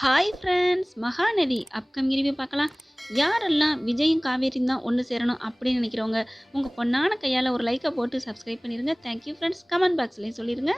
Hi friends Mahanadi upcoming review பார்க்கலாம். யாரெல்லாம் விஜயும் காவேரியும் தான் ஒன்று சேரணும் அப்படின்னு நினைக்கிறவங்க உங்கள் பொண்ணான கையால் ஒரு லைக்கை போட்டு சப்ஸ்கிரைப் பண்ணிடுங்க தேங்க்யூ ஃப்ரெண்ட்ஸ் கமெண்ட் பாக்ஸ்லேயும் சொல்லிடுங்க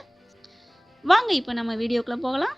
வாங்க இப்போ நம்ம வீடியோக்குள்ளே போகலாம்.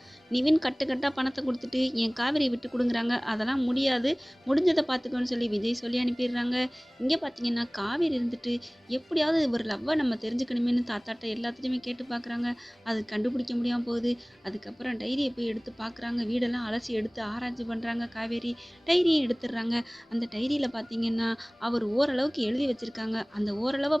நிவின் கட்டு கட்டாக பணத்தை கொடுத்துட்டு என் காவேரியை விட்டு கொடுங்குறாங்க. அதெல்லாம் முடியாது. முடிஞ்சதை பார்த்துக்கோன்னு சொல்லி விஜய் சொல்லி அனுப்பிடுறாங்க. இங்கே பார்த்தீங்கன்னா காவேரி இருந்துட்டு எப்படியாவது ஒரு லவ்வை நம்ம தெரிஞ்சுக்கணுமேனு தாத்தாட்ட எல்லாத்தையுமே கேட்டு பார்க்குறாங்க அது கண்டுபிடிக்க முடியாமல் போகுது. அதுக்கப்புறம் டைரியை போய் எடுத்து பார்க்குறாங்க வீடெல்லாம் அலசி எடுத்து ஆராய்ச்சி பண்ணுறாங்க காவேரி. டைரியும் எடுத்துடுறாங்க. அந்த டைரியில் பார்த்தீங்கன்னா அவர் ஓரளவுக்கு எழுதி வச்சுருக்காங்க. அந்த ஓரளவை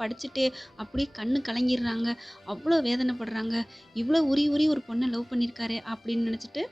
படிச்சுட்டு அப்படியே கண்ணு கலங்கிடுறாங்க. அவ்வளோ வேதனைப்படுறாங்க. இவ்வளோ உரி உரி ஒரு பொண்ணை லவ் பண்ணியிருக்காரு. அப்படி அப்படின்னு நினச்சிட்டு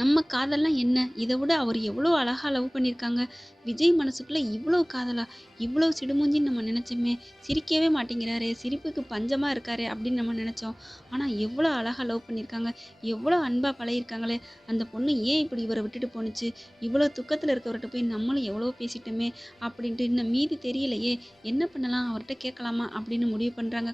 நம்ம காதல்லாம் என்ன? இதை விட அவர் எவ்வளோ அழகாக லவ் பண்ணியிருக்காங்க. விஜய் மனசுக்குள்ளே இவ்வளோ காதலா இவ்வளோ சிடுமூஞ்சின்னு நம்ம நினச்சோமே சிரிக்கவே மாட்டேங்கிறாரே சிரிப்புக்கு பஞ்சமாக இருக்காரே அப்படின்னு நம்ம நினச்சோம். ஆனால் எவ்வளோ அழகாக லவ் பண்ணியிருக்காங்க எவ்வளோ அன்பாக பழகிருக்காங்களே அந்த பொண்ணு ஏன் இப்படி இவரை விட்டுட்டு போணுச்சு? இவ்வளோ துக்கத்தில் இருக்கவர்கிட்ட போய் நம்மளும் எவ்வளோ பேசிட்டோமே அப்படின்ட்டு இன்னும் மீதி தெரியலையே என்ன பண்ணலாம்? அவர்கிட்ட கேட்கலாமா? அப்படின்னு முடிவு பண்ணுறாங்க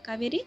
காவேரி?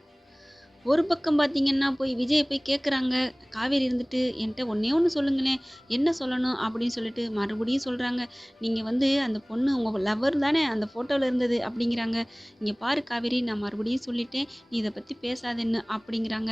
ஒரு பக்கம் பார்த்தீங்கன்னா போய் விஜயை போய் கேட்குறாங்க காவேரி இருந்துட்டு என்கிட்ட ஒன்றே ஒன்று சொல்லுங்களேன் என்ன சொல்லணும் அப்படின்னு சொல்லிட்டு மறுபடியும் சொல்கிறாங்க நீங்கள் வந்து அந்த பொண்ணு உங்கள் லவர் தானே அந்த ஃபோட்டோவில் இருந்தது அப்படிங்கிறாங்க. இங்கே பாரு காவேரி நான் மறுபடியும் சொல்லிட்டேன் நீ இதை பற்றி பேசாதேன்னு அப்படிங்கிறாங்க.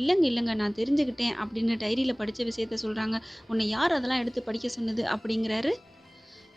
இல்லைங்க இல்லைங்க நான் தெரிஞ்சுக்கிட்டேன் அப்படின்னு டைரியில் படித்த விஷயத்த சொல்கிறாங்க உன்னை யார் அதெல்லாம் எடுத்து படிக்க சொன்னது அப்படிங்கிறாரு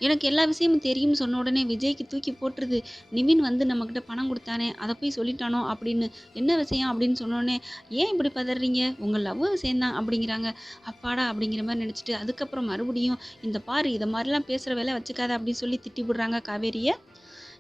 எனக்கு எல்லா விஷயமும் தெரியும்னு சொன்ன உடனே விஜய்க்கு தூக்கி போட்டுருது. நிவின் வந்து நம்மக்கிட்ட பணம் கொடுத்தானே அதை போய் சொல்லிட்டானோ அப்படின்னு என்ன விஷயம் அப்படின்னு சொன்னோடனே ஏன் இப்படி பதறீங்க? உங்கள் லவ் விஷயம்தான் அப்படிங்கிறாங்க. அப்பாடா அப்படிங்கிற மாதிரி நினச்சிட்டு அதுக்கப்புறம் மறுபடியும் இந்த பாரு இதை மாதிரிலாம் பேசுகிற வேலை வச்சுக்காத அப்படின்னு சொல்லி திட்டி விடுறாங்க காவேரியை.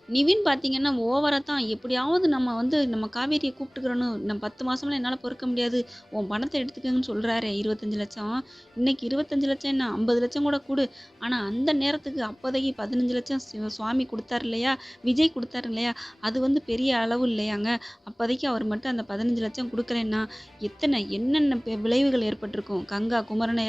நிவின் பார்த்தீங்கன்னா ஓவராக தான். எப்படியாவது நம்ம வந்து நம்ம காவேரியை கூப்பிட்டுக்கிறோன்னு நம்ம பத்து மாதம்லாம் என்னால் பொறுக்க முடியாது. உன் பணத்தை எடுத்துக்கங்கன்னு சொல்கிறாரு இருபத்தஞ்சி லட்சம். இன்னைக்கு இருபத்தஞ்சி லட்சம் என்ன? ஐம்பது லட்சம் கூட கொடு. ஆனால் அந்த நேரத்துக்கு அப்போதைக்கு பதினஞ்சு லட்சம் சுவாமி கொடுத்தாரு இல்லையா? விஜய் கொடுத்தாரு இல்லையா? அது வந்து பெரிய அளவு இல்லையாங்க. அப்போதைக்கு அவர் மட்டும் அந்த பதினஞ்சு லட்சம் கொடுக்கலன்னா எத்தனை என்னென்ன விளைவுகள் ஏற்பட்டிருக்கும்? கங்கா குமரனை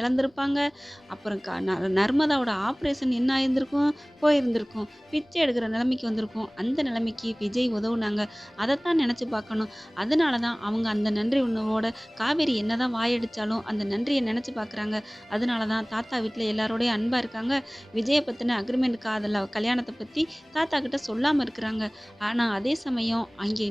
இழந்திருப்பாங்க. அப்புறம் க ந- நர்மதாவோட ஆப்ரேஷன் என்ன ஆயிருந்திருக்கும்? போயிருந்திருக்கும். பிச்சை எடுக்கிற நிலைமைக்கு இருந்திருக்கும். அந்த நிலைமைக்கு விஜய் உதவுனாங்க. அதைத்தான் நினச்சி பார்க்கணும். அதனால தான் அவங்க அந்த நன்றி உணவோட காவேரி என்னதான் வாயடிச்சாலும் அந்த நன்றியை நினச்சி பார்க்குறாங்க. அதனால தான் தாத்தா வீட்டில் எல்லாரோடையும் அன்பாக இருக்காங்க. விஜயை பற்றின அக்ரிமெண்ட் காதல கல்யாணத்தை பற்றி தாத்தா கிட்ட சொல்லாமல் இருக்கிறாங்க. ஆனால் அதே சமயம் அங்கே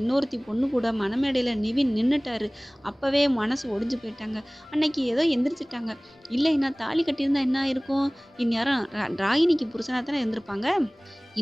இன்னொருத்தி பொண்ணு கூட மனமேடையில் நிவின் நின்றுட்டாரு அப்போவே மனசு ஒடிஞ்சு போயிட்டாங்க. அன்னைக்கு ஏதோ எந்திரிச்சிட்டாங்க. இல்லைன்னா தாலி கட்டியிருந்தா என்ன இருக்கும் இந்நேரம் ரா- ராகினிக்கு புருஷனாக தானே இருந்திருப்பாங்க?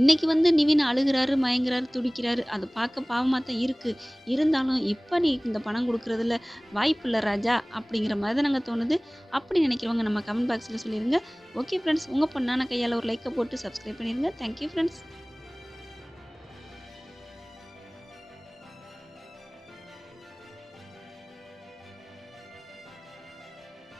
இன்னைக்கு வந்து நிவின் அழுகிறாரு மயங்குறாரு துடிக்கிறாரு. அது பார்க்க பாவமாக தான் இருக்குது இருந்தாலும் இப்போ நீ இந்த பணம் கொடுக்குறதுல வாய்ப்பு இல்லை ராஜா அப்படிங்கிற மாதிரி தான் நாங்கள் தோணுது. அப்படி நினைக்கிறவங்க நம்ம கமெண்ட் பாக்ஸில் சொல்லிடுங்க ஓகே ஃப்ரெண்ட்ஸ் உங்கள் பொண்ணான கையால் ஒரு லைக்கை போட்டு சப்ஸ்கிரைப் பண்ணிடுங்க தேங்க்யூ ஃப்ரெண்ட்ஸ்